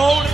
Hold it.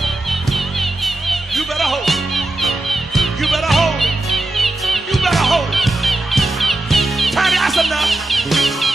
You better hold it. You better hold it. You better hold it. Tiny, that's enough. Enough.